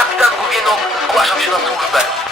kapitan Gówino, zgłaszam się na służbę.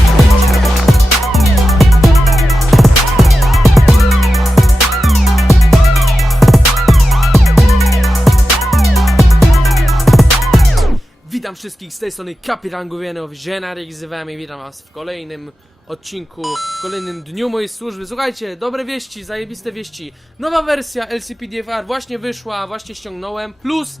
Wszystkich z tej strony Kapitan Gównienów, Żenarek z wami, witam was w kolejnym odcinku, w kolejnym dniu mojej służby. Słuchajcie, dobre wieści, zajebiste wieści. Nowa wersja LCPDFR właśnie wyszła, właśnie ściągnąłem, plus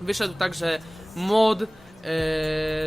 wyszedł także mod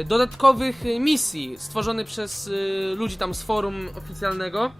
dodatkowych misji stworzony przez e, ludzi tam z forum oficjalnego.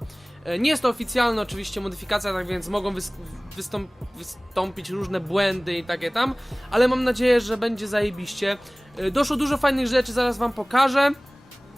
E, nie jest to oficjalna oczywiście modyfikacja, tak więc mogą wys wystąp wystąpić różne błędy i takie tam, ale mam nadzieję, że będzie zajebiście. E, doszło dużo fajnych rzeczy, zaraz wam pokażę.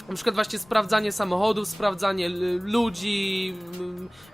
Na przykład właśnie sprawdzanie samochodów, sprawdzanie ludzi,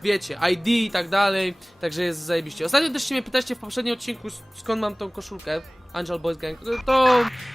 wiecie, ID i tak dalej, także jest zajebiście. Ostatnio też się mnie pytaliście w poprzednim odcinku, skąd mam tą koszulkę, Angel Boys Gang, to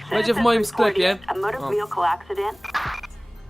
będzie w moim sklepie. O.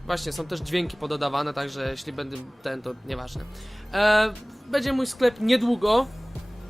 Właśnie, są też dźwięki pododawane, także jeśli będę ten, to nieważne. E, będzie mój sklep niedługo,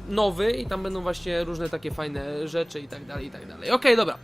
nowy i tam będą właśnie różne takie fajne rzeczy i tak dalej, i tak dalej. Okej, dobra.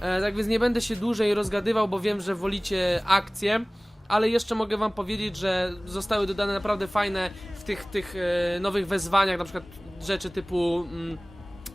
E, tak więc nie będę się dłużej rozgadywał, bo wiem, że wolicie akcje, ale jeszcze mogę wam powiedzieć, że zostały dodane naprawdę fajne w tych, tych e, nowych wezwaniach, na przykład rzeczy typu mm,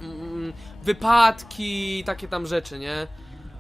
mm, wypadki, takie tam rzeczy, nie?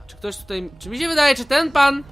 Czy ktoś tutaj, czy mi się wydaje, czy ten pan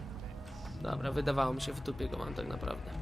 Dobra, wydawało mi się, w dupie go mam tak naprawdę.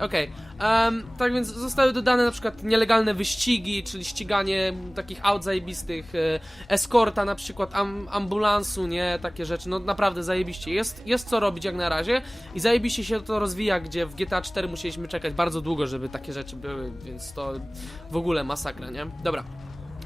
Okej, em, tak więc zostały dodane na przykład nielegalne wyścigi, czyli ściganie takich aut zajebistych, e, eskorta na przykład, am, ambulansu, nie, takie rzeczy, no naprawdę zajebiście. Jest, jest co robić jak na razie i zajebiście się to rozwija, gdzie w GTA 4 musieliśmy czekać bardzo długo, żeby takie rzeczy były, więc to w ogóle masakra, nie? Dobra.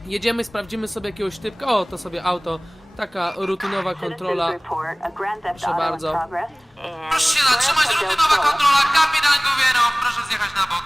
Jedziemy, sprawdzimy sobie jakiegoś typka. O, to sobie auto. Taka rutynowa kontrola. Proszę bardzo. Proszę się zatrzymać, rutynowa kontrola, kapitan Gówino, proszę zjechać na bok.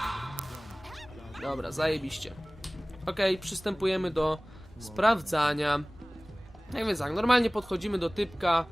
Dobra, zajebiście. Okej, przystępujemy do sprawdzania. Jak więc tak, normalnie podchodzimy do typka.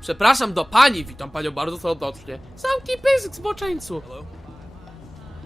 Przepraszam, do pani! Witam panią bardzo serdecznie. Zamknij pysk, zboczeńcu!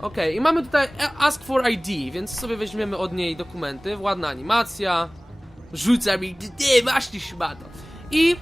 Okej, i mamy tutaj Ask for ID, więc sobie weźmiemy od niej dokumenty. Ładna animacja. Rzuca mi, ty, ty właśnie szmato. I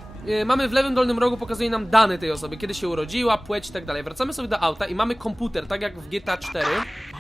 mamy w lewym dolnym rogu, pokazuje nam dane tej osoby, kiedy się urodziła, płeć i tak dalej. Wracamy sobie do auta i mamy komputer, tak jak w GTA 4.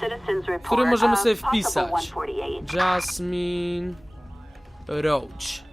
Citizens report który możemy a sobie wpisać. 148. Jasmine Roach.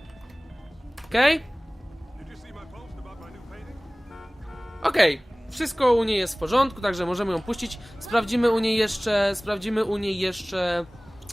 Okej? Okej. Wszystko u niej jest w porządku, także możemy ją puścić. Sprawdzimy u niej jeszcze, sprawdzimy u niej jeszcze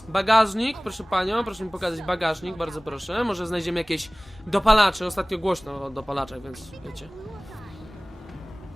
bagażnik, proszę panią, proszę mi pokazać bagażnik, bardzo proszę. Może znajdziemy jakieś dopalacze, ostatnio głośno o dopalaczach, więc wiecie.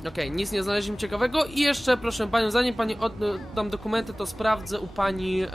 Okej, nic nie znaleźliśmy ciekawego i jeszcze proszę panią, zanim pani oddam dokumenty, to sprawdzę u pani em,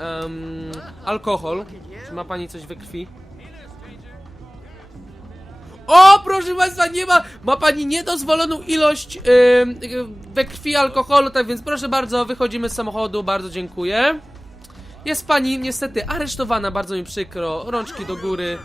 alkohol. Czy ma pani coś we krwi? O, proszę państwa, nie ma, ma pani niedozwoloną ilość ym, y, we krwi alkoholu, tak więc proszę bardzo, wychodzimy z samochodu, bardzo dziękuję. Jest pani niestety aresztowana, bardzo mi przykro, rączki do góry.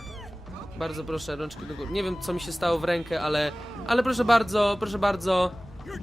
Bardzo proszę, rączki do góry. Nie wiem, co mi się stało w rękę, ale, ale proszę bardzo, proszę bardzo.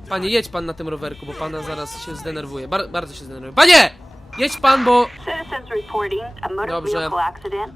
Panie, jedź pan na tym rowerku, bo pana zaraz się zdenerwuje. Bar bardzo się zdenerwuje. Panie! Jedź pan, bo Dobrze.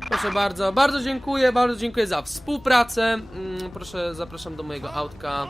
Proszę bardzo, bardzo dziękuję, bardzo dziękuję za współpracę. Mm, proszę, zapraszam do mojego autka.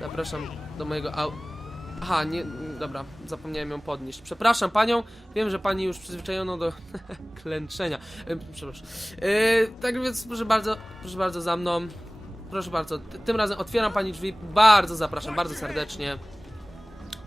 Zapraszam do mojego au... Aha, nie, dobra, zapomniałem ją podnieść. Przepraszam panią, wiem, że pani już przyzwyczajono do klęczenia. E, przepraszam. E, tak więc proszę bardzo, proszę bardzo za mną. Proszę bardzo, Ty- tym razem otwieram pani drzwi. Bardzo zapraszam, bardzo serdecznie.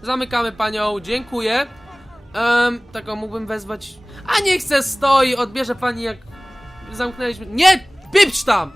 Zamykamy panią, dziękuję. Um, taką mógłbym wezwać. A nie chcę stoi, odbierze pani jak zamknęliśmy. Nie! Pipcz tam!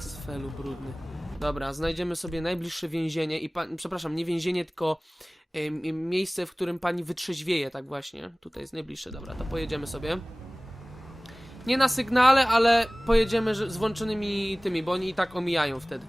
Cfelu brudny. Dobra, znajdziemy sobie najbliższe więzienie i pan. Przepraszam, nie więzienie, tylko miejsce, w którym pani wytrzeźwieje, tak właśnie. Tutaj jest najbliższe, dobra, to pojedziemy sobie. Nie na sygnale, ale pojedziemy z włączonymi tymi, bo oni i tak omijają wtedy.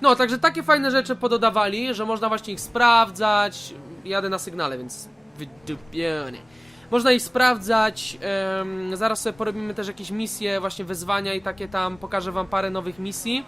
No, także takie fajne rzeczy pododawali, że można właśnie ich sprawdzać. Jadę na sygnale, więc wydupiony. Można ich sprawdzać. zaraz sobie porobimy też jakieś misje, właśnie wyzwania i takie tam. Pokażę wam parę nowych misji.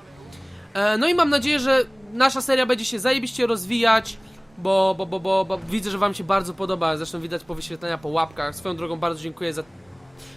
E, no i mam nadzieję, że nasza seria będzie się zajebiście rozwijać. Bo, bo, bo, bo, bo widzę, że wam się bardzo podoba, zresztą widać po wyświetlenia, po łapkach. Swoją drogą bardzo dziękuję za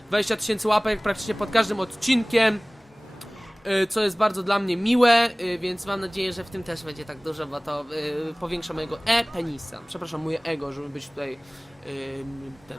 20 tysięcy łapek praktycznie pod każdym odcinkiem. y, Co jest bardzo dla mnie miłe, y, więc mam nadzieję, że w tym też będzie tak dużo, bo to y, powiększa mojego e-penisa. Przepraszam, moje ego, żeby być tutaj ten.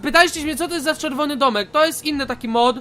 Pytaliście mnie, co to jest za czerwony domek? To jest inny taki mod,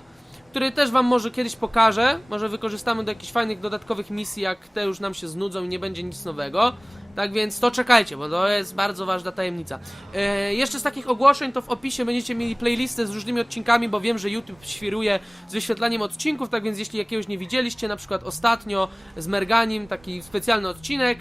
który też wam może kiedyś pokażę. Może wykorzystamy do jakichś fajnych dodatkowych misji, jak te już nam się znudzą i nie będzie nic nowego. Tak więc to czekajcie, bo to jest bardzo ważna tajemnica. E, jeszcze z takich ogłoszeń to w opisie będziecie mieli playlistę z różnymi odcinkami, bo wiem, że YouTube świruje z wyświetlaniem odcinków, tak więc jeśli jakiegoś nie widzieliście, na przykład ostatnio z Merganim, taki specjalny odcinek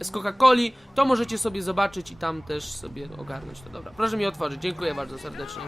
z Coca-Coli, to możecie sobie zobaczyć i tam też sobie ogarnąć to. Dobra, proszę mi otworzyć, dziękuję bardzo serdecznie.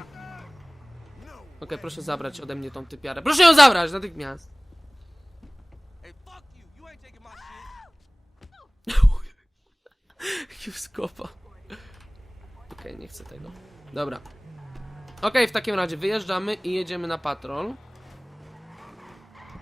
Okej, proszę zabrać ode mnie tą typiarę. Proszę ją zabrać natychmiast! Kiwskopa. Okej, nie chcę tego. Dobra. Okej, w takim razie wyjeżdżamy i jedziemy na patrol.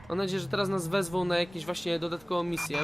Mam nadzieję, że teraz nas wezwą na jakieś właśnie dodatkową misję.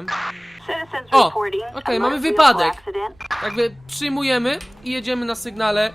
O, okej, a mamy wypadek. Jakby przyjmujemy i jedziemy na sygnale.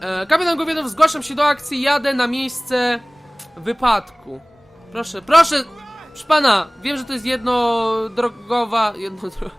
E, kapitan Głowiadow, zgłaszam się do akcji, jadę na miejsce wypadku. Proszę, proszę! Proszę pana, wiem, że to jest jednodrogowa, jednodro...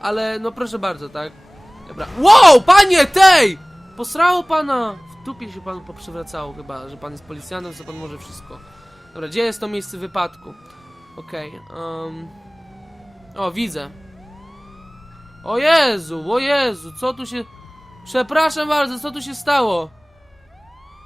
ale no proszę bardzo, tak? Dobra. Wow, panie, tej! Posrało pana! W dupie się panu poprzewracało chyba, że pan jest policjantem, co pan może wszystko. Dobra, gdzie jest to miejsce wypadku? Okej, um... O, widzę. O Jezu, o Jezu, co tu się... Przepraszam bardzo, co tu się stało?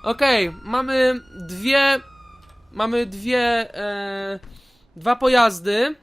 Okej, mamy dwie... Mamy dwie... E, dwa pojazdy.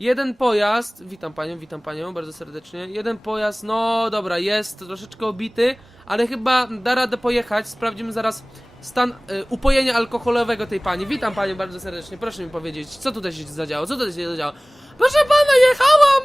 Jeden pojazd... Witam panią, witam panią bardzo serdecznie. Jeden pojazd, no dobra, jest troszeczkę obity, ale chyba da radę pojechać. Sprawdzimy zaraz stan e, upojenia alkoholowego tej pani. Witam panią bardzo serdecznie, proszę mi powiedzieć, co tutaj się zadziało, co tutaj się zadziało? Proszę pana, jechałam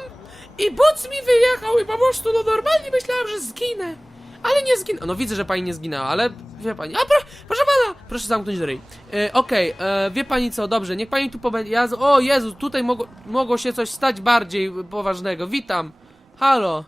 i buc mi wyjechał i po prostu, no normalnie myślałam, że zginę. Ale nie zginę. No widzę, że pani nie zginęła, ale wie pani. A pro, proszę pana! Proszę zamknąć ryj. E, Okej, e, wie pani co, dobrze, niech pani tu pobędzie. Ja, o Jezu, tutaj mogło, mogło się coś stać bardziej poważnego. Witam. Halo.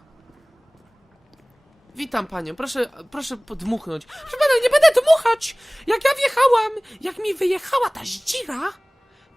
Witam panią, proszę, proszę podmuchnąć. Proszę pana, nie będę dmuchać! Jak ja wjechałam, jak mi wyjechała ta zdzira,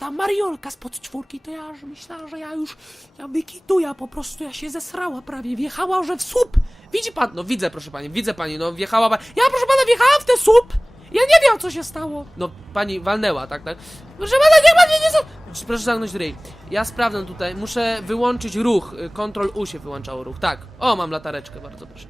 ta Mariolka spod czwórki, to ja już myślałam, że ja już, ja wykituję po prostu, ja się zesrała prawie, wjechała, że w słup. Widzi pan? No widzę, proszę pani, widzę pani, no wjechała pa... Ja, proszę pana, wjechałam w ten słup! Ja nie wiem, co się stało. No, pani walnęła, tak, tak? Proszę pana, nie pan mnie nie za... Proszę zamknąć ryj. Ja sprawdzę tutaj, muszę wyłączyć ruch. y, Ctrl U się wyłączało ruch, tak. O, mam latareczkę, bardzo proszę.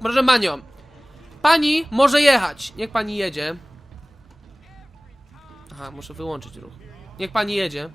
Proszę panią, pani może jechać. Niech pani jedzie. Aha, muszę wyłączyć ruch. Niech pani jedzie.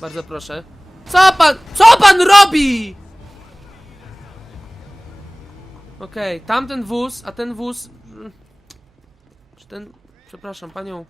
Bardzo proszę. Co pan, co pan robi? Okej, tamten wóz, a ten wóz... mm, Czy ten... Przepraszam, panią...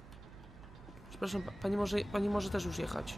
Przepraszam, pa- pani może, pani może też już jechać.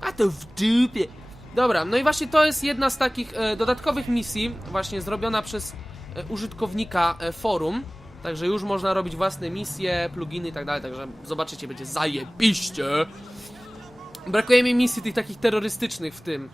A to w dupie. Dobra, no i właśnie to jest jedna z takich e, dodatkowych misji, właśnie zrobiona przez e, użytkownika e, forum. Także już można robić własne misje, pluginy i tak dalej, także zobaczycie, będzie zajebiście. Brakuje mi misji tych takich terrorystycznych w tym, e,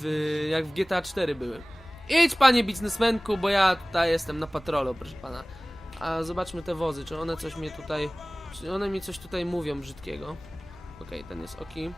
w, jak w GTA 4 były. Idź panie biznesmenku, bo ja tutaj jestem na patrolu, proszę pana. A zobaczmy te wozy, czy one coś mnie tutaj, czy one mi coś tutaj mówią brzydkiego. Okej, ten jest oki.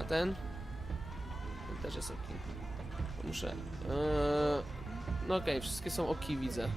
A ten? Ten też jest oki. Muszę. Eee, no okej, wszystkie są oki, widzę.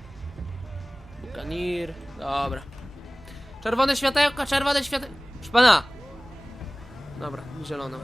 Bukanir. Dobra. Czerwone światełko, czerwone światełko. Proszę pana! Dobra, zielone.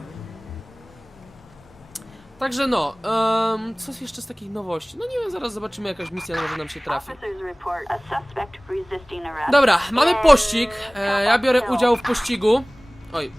Także no, um, co jeszcze z takich nowości? No nie wiem, zaraz zobaczymy jakaś misja może nam się trafi. Dobra, mamy pościg. E, ja biorę udział w pościgu. Oj.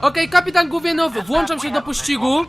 Okej, kapitan Gówienow, włączam się do pościgu.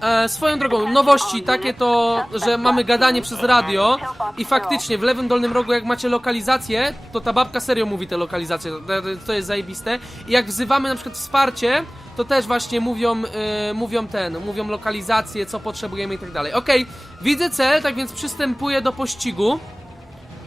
E, swoją drogą, nowości takie to, że mamy gadanie przez radio i faktycznie w lewym dolnym rogu jak macie lokalizację, to ta babka serio mówi te lokalizacje, to, jest zajebiste. I jak wzywamy na przykład wsparcie, to też właśnie mówią, e, mówią ten, mówią lokalizację, co potrzebujemy i tak dalej. Okej, widzę cel, tak więc przystępuję do pościgu.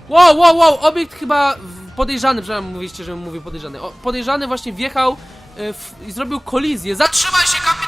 Wow, wow, wow, obiekt chyba podejrzany, przepraszam, mówiliście, że mówił podejrzany. O, podejrzany właśnie wjechał e, w, i zrobił kolizję. Zatrzymaj się, Gubienow!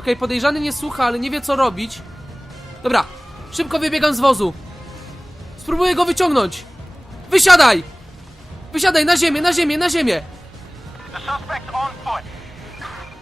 Okej, podejrzany nie słucha, ale nie wie co robić. Dobra, szybko wybiegam z wozu. Spróbuję go wyciągnąć. Wysiadaj! Wysiadaj na ziemię, na ziemię, na ziemię!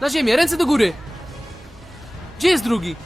Na ziemię, ręce do góry! Gdzie jest drugi?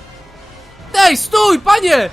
Ej, stój, panie!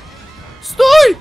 Stój!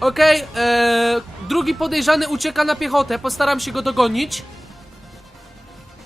Okej, eee, drugi podejrzany ucieka na piechotę, postaram się go dogonić.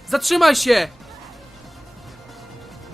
Zatrzymaj się!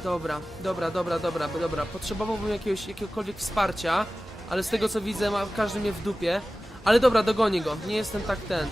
Dobra, dobra, dobra, dobra, dobra. Potrzebowałbym jakiegoś, jakiegokolwiek wsparcia, ale z tego co widzę, ma każdy mnie w dupie. Ale dobra, dogonię go, nie jestem tak ten.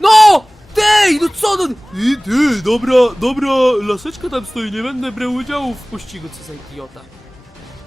No! Tej, no co no? I ty, dobra, dobra, laseczka tam stoi, nie będę brał udziału w pościgu, co za idiota.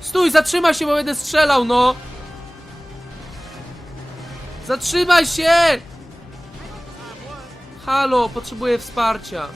Stój, zatrzymaj się, bo będę strzelał, no! Zatrzymaj się! Halo, potrzebuję wsparcia.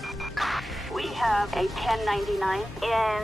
We have a 1099 in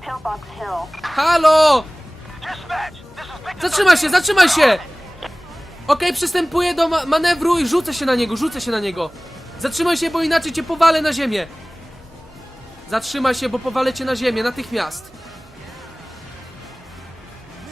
Pillbox Hill. Halo! Dispatch, this is Victor. Zatrzymaj się, zatrzymaj się! Okej, przystępuję do ma manewru i rzucę się na niego, rzucę się na niego. Zatrzymaj się, bo inaczej cię powalę na ziemię. Zatrzymaj się, bo powalę cię na ziemię, natychmiast.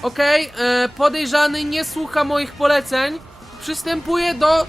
Okej, e, podejrzany nie słucha moich poleceń. Przystępuję do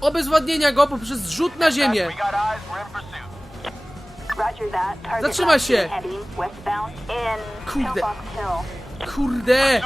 obezwładnienia go poprzez zrzut na ziemię. We got eyes, we're in pursuit. Zatrzymaj się. Kurde. Kurde!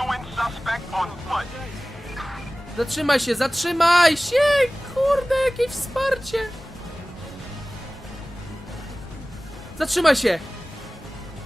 Zatrzymaj się, zatrzymaj się! Kurde, jakieś wsparcie! Zatrzymaj się!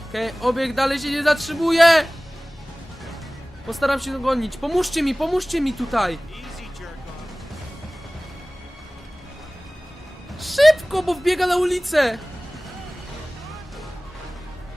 Okej, obieg dalej się nie zatrzymuje! Postaram się dogonić. Pomóżcie mi, pomóżcie mi tutaj! Szybko, bo wbiega na ulicę!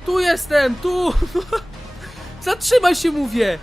Tu jestem, tu! Zatrzymaj się, mówię!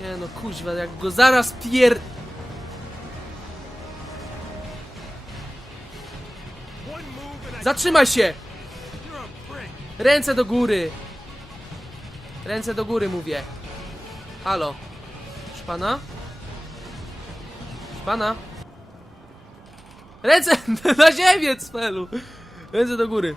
Nie no, kuźwa, jak go zaraz pier... Zatrzymaj się! Ręce do góry! Ręce do góry, mówię. Halo? Proszę pana? Proszę pana? Ręce na ziemię, cfelu! Ręce do góry.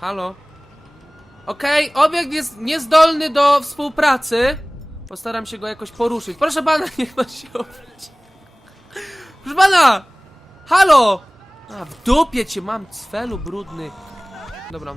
Halo? Okej, obiekt jest niezdolny do współpracy. Postaram się go jakoś poruszyć. Proszę pana, niech pan się obróci. Proszę pana! Halo! A, w dupie cię mam, cfelu brudny. Dobra.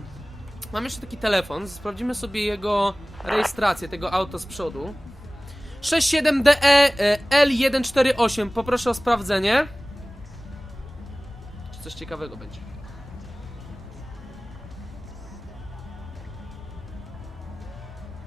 Mam jeszcze taki telefon. Sprawdzimy sobie jego rejestrację, tego auta z przodu. 67DE e, L148. Poproszę o sprawdzenie. Czy coś ciekawego będzie?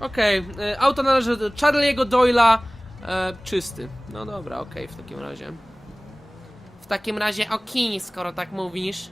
Okej, e, auto należy do Charlie'ego Doyla. E, czysty. No dobra, okej, w takim razie. W takim razie okej, skoro tak mówisz.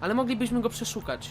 Ale moglibyśmy go przeszukać.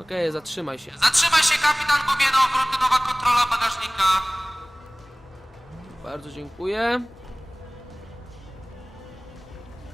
Okej, zatrzymaj się. Zatrzymaj się, kapitan Gubienow, rutynowa kontrola bagażnika. Bardzo dziękuję.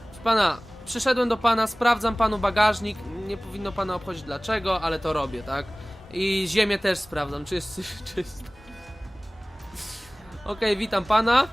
Proszę pana, przyszedłem do pana, sprawdzam panu bagażnik. Nie powinno pana obchodzić dlaczego, ale to robię, tak? I ziemię też sprawdzam, czy jest coś czysto. Okej, witam pana.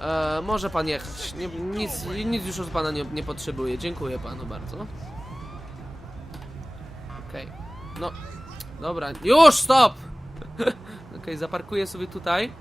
E, może pan jechać. Nie, nic, nic już od pana nie, nie potrzebuję. Dziękuję panu bardzo. Okej. No, dobra. Już, stop! Okej, zaparkuję sobie tutaj.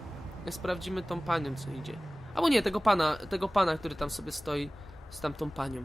Sprawdzimy tą panią, co idzie. Albo nie, tego pana, tego pana, który tam sobie stoi z tamtą panią.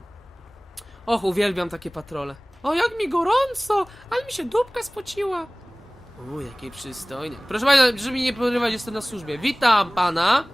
Och, uwielbiam takie patrole. O, jak mi gorąco! Ale mi się dupka spociła. U, jakiej przystojnie. Proszę pana, żeby mi nie porywać, jestem na służbie. Witam pana.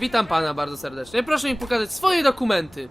Witam pana bardzo serdecznie. Proszę mi pokazać swoje dokumenty.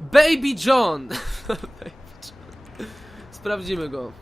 Baby John. Baby John. Sprawdzimy go.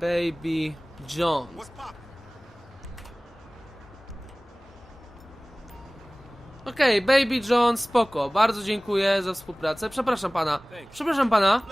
Baby John. Okej, Baby John, spoko. Bardzo dziękuję za współpracę. Przepraszam pana. Przepraszam pana.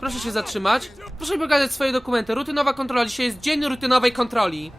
Proszę się zatrzymać. Proszę mi pokazać swoje dokumenty. Rutynowa kontrola. Dzisiaj jest dzień rutynowej kontroli.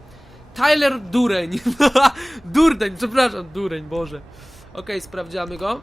Tyler Dureń. Durden, przepraszam, Dureń, Boże. Okej, sprawdzamy go.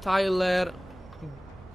Tyler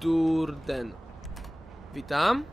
Durden. Witam.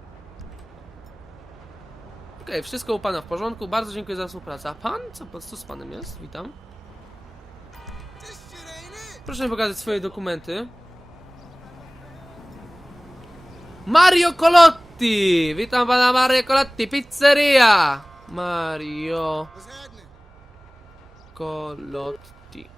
Okej, wszystko u pana w porządku, bardzo dziękuję za współpracę. A pan? Co, co z panem jest? Witam. Proszę mi pokazać swoje dokumenty. Mario Colotti! Witam pana Mario Colotti, pizzeria! Mario Colotti.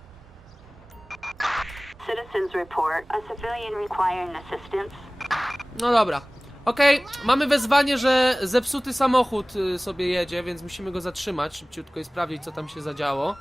Citizens report. A civilian requiring assistance. No dobra. Okej, mamy wezwanie, że zepsuty samochód y, sobie jedzie, więc musimy go zatrzymać szybciutko i sprawdzić, co tam się zadziało.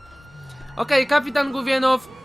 Okej, kapitan Guwienow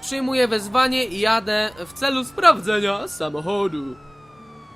przyjmuje wezwanie i jadę w celu sprawdzenia samochodu.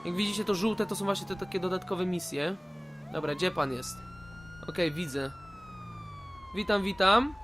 Jak widzicie, to żółte to są właśnie te takie dodatkowe misje. Dobra, gdzie pan jest? Okej, widzę. Witam, witam.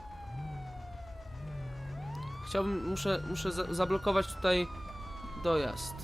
Chciałbym, muszę, muszę za zablokować tutaj dojazd.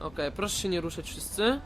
Okej, proszę się nie ruszać wszyscy.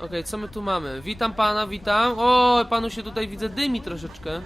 Okej, co my tu mamy? Witam pana, witam. O, panu się tutaj widzę dymi troszeczkę.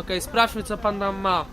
Okej, sprawdźmy co pan nam ma.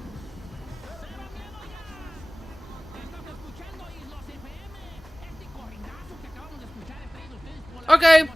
Okej,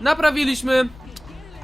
naprawiliśmy.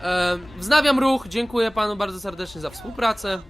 E, wznawiam ruch. Dziękuję panu bardzo serdecznie za współpracę.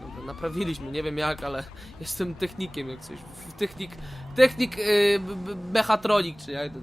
Dobra, naprawiliśmy, nie wiem jak, ale jestem technikiem jak coś. Technik, technik b- mechatronik, czy jak to.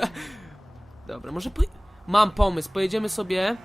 Dobra, może mam pomysł, pojedziemy sobie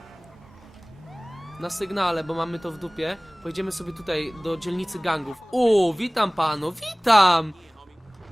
na sygnale, bo mamy to w dupie. Pojedziemy sobie tutaj do dzielnicy gangów. U, witam panu, witam!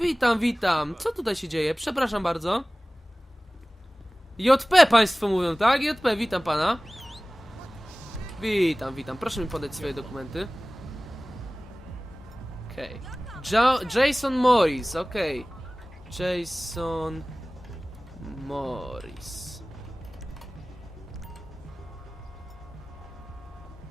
Witam, witam. Co tutaj się dzieje? Przepraszam bardzo. JP państwo mówią, tak? JP, witam pana. Witam, witam. Proszę mi podać swoje dokumenty. Okej. Ja Jason Morris, okej. Jason Morris.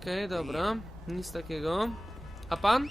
Okej, dobra. Nic takiego. A pan?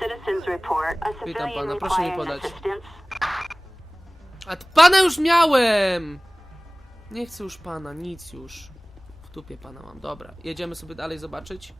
Citizens report. A Witam civilian pana, proszę mi podać. assistance. A t- pana już miałem! Nie chcę już pana, nic już. W dupie pana mam, dobra. Jedziemy sobie dalej zobaczyć.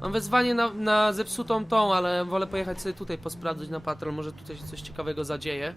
Mam wezwanie na, na zepsutą tą, ale wolę pojechać sobie tutaj posprawdzać na patrol. Może tutaj się coś ciekawego zadzieje.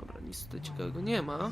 Dobra, nic tutaj ciekawego nie ma.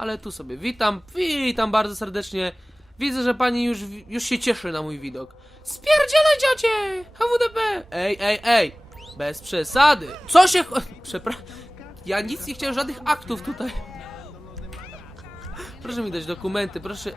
Ale tu sobie witam, witam bardzo serdecznie. Widzę, że pani już, już się cieszy na mój widok. Spierdzielaj dziocie! HWDP! Ej, ej, ej! Bez przesady! Co się... Przepraszam... Ja nic nie chciałem, żadnych aktów tutaj. Proszę mi dać dokumenty, proszę...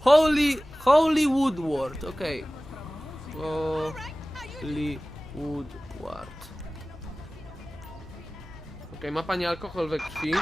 Holy... Holy Woodward, okej. Holy Woodward. Okej, ma pani alkohol we krwi.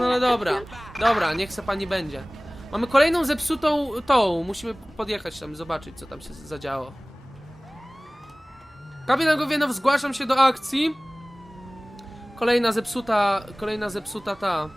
No ale dobra, dobra, niech se pani będzie. Mamy kolejną zepsutą tą. Musimy podjechać tam, zobaczyć co tam się zadziało. Kapitan Gowienow, zgłaszam się do akcji. Kolejna zepsuta, kolejna zepsuta ta.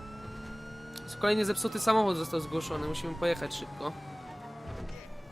Kolejny zepsuty samochód został zgłoszony, musimy pojechać szybko.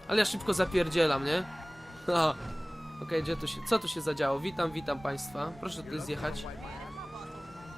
Ale ja szybko zapierdzielam, nie? Aha. Okej, gdzie tu się, co tu się zadziało? Witam, witam państwa. Proszę tutaj zjechać.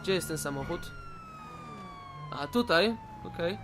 Gdzie jest ten samochód? A tutaj, okej.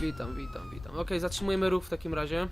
Witam, witam, witam. Okej, zatrzymujemy ruch w takim razie.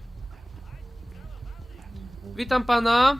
Witam pana.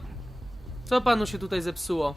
Co panu się tutaj zepsuło?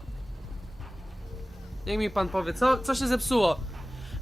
Niech mi pan powie, co, co się zepsuło?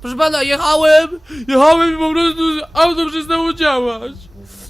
Proszę pana, jechałem, jechałem i po prostu auto przestało działać.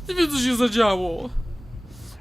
Nie wiem co się zadziało.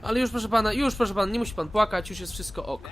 Ale już proszę pana, już proszę pana, nie musi pan płakać, już jest wszystko ok.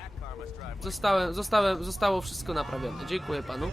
Zostałem, zostałem, zostało wszystko naprawione. Dziękuję panu.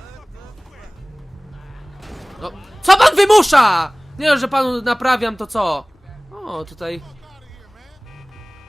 No, co pan wymusza? Nie, że panu naprawiam to co? O, tutaj.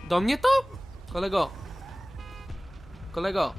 Do mnie to? Kolego. Kolego.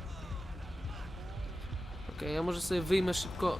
Okej, ja może sobie wyjmę szybko.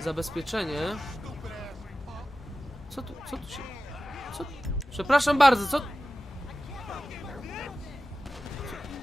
Zabezpieczenie. Co tu, co tu się. Co? Przepraszam bardzo, co.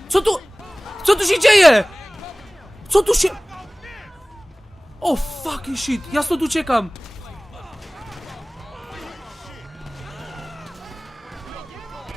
Co tu? Co tu się dzieje? Co tu się... O fucking shit, ja stąd uciekam.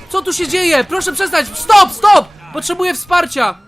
Co tu się dzieje? Proszę przestać, stop, stop! Potrzebuję wsparcia.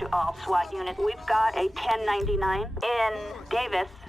to all SWAT units. We've got a 1099 in Davis.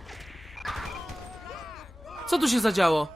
Co tu się zadziało?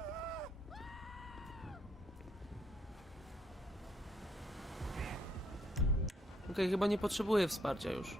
Okej, chyba nie potrzebuję wsparcia już.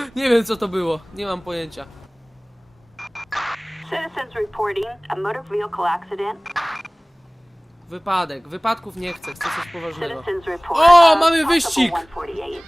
nie wiem co to było, nie mam pojęcia. Citizens reporting a motor vehicle accident. Wypadek, wypadków nie chcę, chcę coś poważnego. O, mamy wyścig! 148.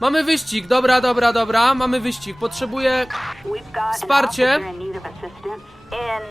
Mamy wyścig, dobra, dobra, dobra, mamy wyścig. Potrzebuję... We've got an Wsparcie. officer in need of assistance in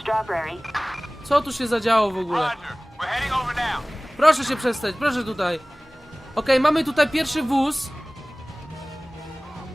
Strawberry. Co tu się zadziało w ogóle? Proszę się przestać, proszę tutaj. Okej, mamy tutaj pierwszy wóz.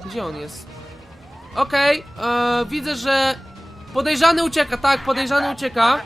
Gdzie on jest? Okej, e, widzę, że podejrzany ucieka, tak, podejrzany ucieka.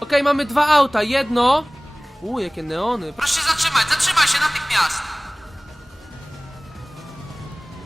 Okej, mamy dwa auta, jedno... U, jakie neony. Proszę się zatrzymać, zatrzymaj się natychmiast!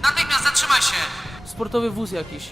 Natychmiast zatrzymaj się! Sportowy wóz jakiś.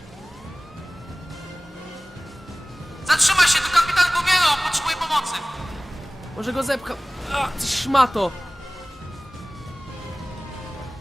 Zatrzymaj się, tu kapitan Gumielo, potrzebuje pomocy! Może go zepcham. A, szmato.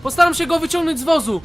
Postaram się go wyciągnąć z wozu.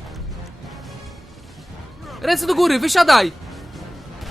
Ręce do góry, wysiadaj!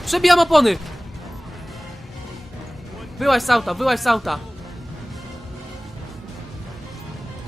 Przebijam opony! Wyłaź z auta, wyłaź z auta.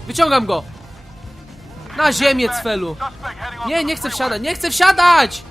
Wyciągam go! Na ziemię, cfelu! Nie, nie chcę wsiadać, nie chcę wsiadać!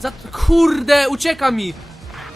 Za... Kurde, ucieka mi!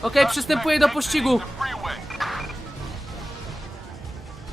Okej, przystępuję do pościgu.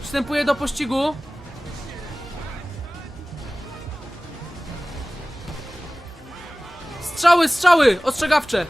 Przystępuję do pościgu. Strzały, strzały! Ostrzegawcze!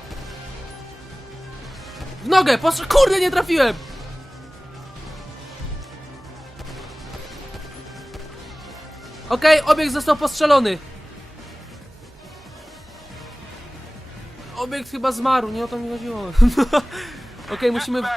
W nogę! Postrz- Kurde, nie trafiłem! Okej, obiekt został postrzelony. Obiekt chyba zmarł, nie o to mi chodziło. Okej, musimy... The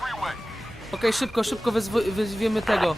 freeway. Okej, szybko, szybko wezw- wezwiemy tego.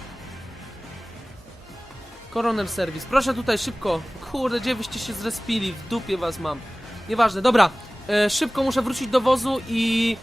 Coroner Service. Proszę tutaj, szybko. Kurde, gdzie wyście się zrespili? W dupie was mam. Nieważne, dobra. E, szybko muszę wrócić do wozu i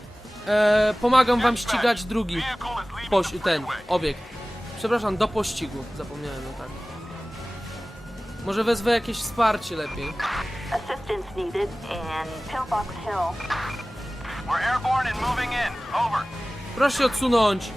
e, pomagam wam ścigać drugi poś ten obiekt. Przepraszam, do pościgu. Zapomniałem, no tak. Może wezwę jakieś wsparcie lepiej. Assistance needed in Pillbox Hill. We're airborne and moving in. Over. Proszę się odsunąć.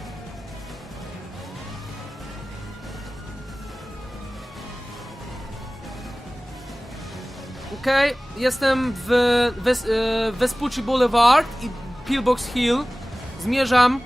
Okej, jestem w Wes e, Vespucci Boulevard i Pillbox Hill. Zmierzam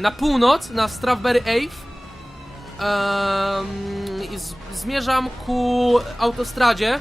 na północ, na Strawberry Ave. Zmierzam ku autostradzie.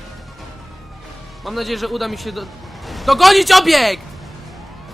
Mam nadzieję, że uda mi się do dogonić obiekt!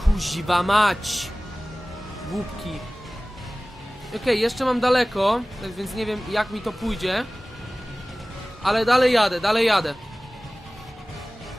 Kuziwa mać! Głupki. Okej, jeszcze mam daleko, tak więc nie wiem jak mi to pójdzie. Ale dalej jadę, dalej jadę.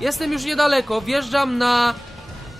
Jestem już niedaleko, wjeżdżam na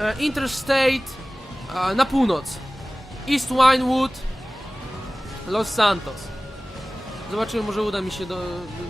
e, Interstate e, na północ. East Winewood, Los Santos. Zobaczymy, może uda mi się do,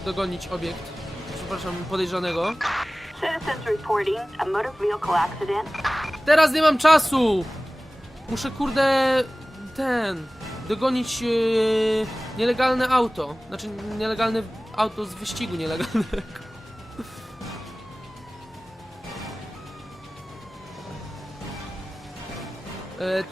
dogonić obiekt. Przepraszam, podejrzanego. Teraz nie mam czasu! Muszę kurde ten dogonić yy, nielegalne auto. Znaczy nielegalne auto z wyścigu nielegalnego.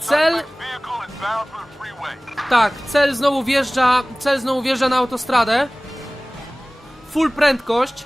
Cel, the freeway. tak, cel znowu wjeżdża, cel znowu wjeżdża na autostradę. Full prędkość.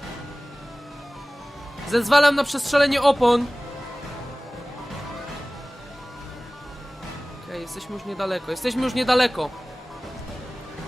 Zezwalam na przestrzelenie opon. Okej, jesteśmy już niedaleko, jesteśmy już niedaleko.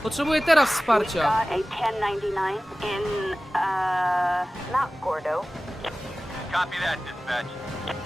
Potrzebuję teraz wsparcia. got a 1099 in, uh. Copy that, dispatch.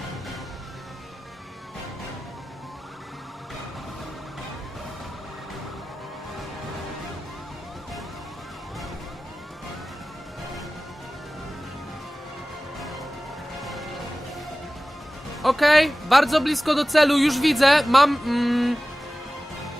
Okej, bardzo blisko do celu, już widzę, mam... Mm,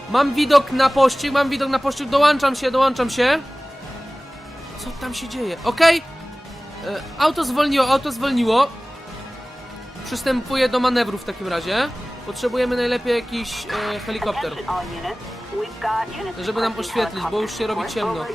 mam widok na pościg, mam widok na pościg, dołączam się, dołączam się. Co tam się dzieje? Okej, e, auto zwolniło, auto zwolniło. Przystępuję do manewru w takim razie. Potrzebujemy najlepiej jakiś e, helikopter. Żeby nam oświetlić, bo już się robi ciemno.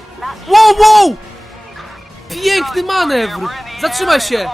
Wow, wow! Piękny manewr! Zatrzymaj się!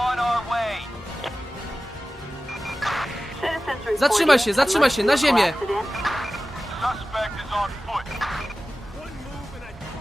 Zatrzymaj się, zatrzymaj się, na ziemię.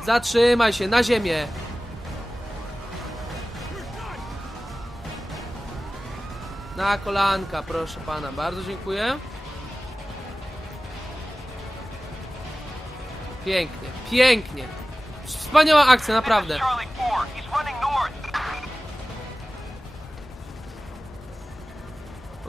Zatrzymaj się, na ziemię! Na kolanka, proszę pana, bardzo dziękuję. Pięknie, pięknie. Wspaniała akcja, naprawdę. Charlie 4. He's running north.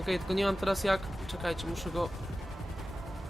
Okej, tylko nie mam teraz jak. Czekajcie, muszę go.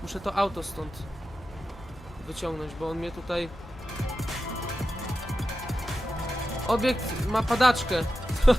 Muszę to auto stąd wyciągnąć, bo on mnie tutaj. Obiekt ma padaczkę.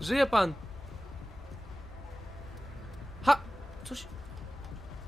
Żyje pan. Ha! Coś.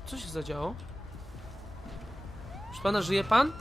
Co się zadziało? Proszę pana, żyje pan?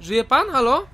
Żyje pan? Halo?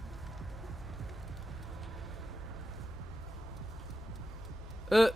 E...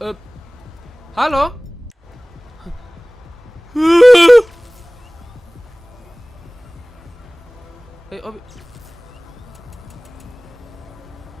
E... Halo? Ej, obie...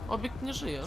Obiekt nie żyje.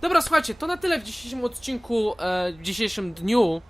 Dobra, słuchajcie, to na tyle w dzisiejszym odcinku, e, w dzisiejszym dniu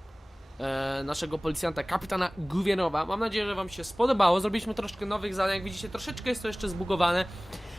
e, naszego policjanta, kapitana Guwienowa. Mam nadzieję, że wam się spodobało. Zrobiliśmy troszkę nowych zadań, jak widzicie, troszeczkę jest to jeszcze zbugowane,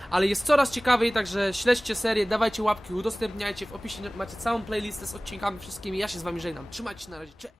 ale jest coraz ciekawiej, także śledźcie serię, dawajcie łapki, udostępniajcie. W opisie macie całą playlistę z odcinkami wszystkimi. Ja się z wami żegnam. Trzymajcie się na razie, cześć!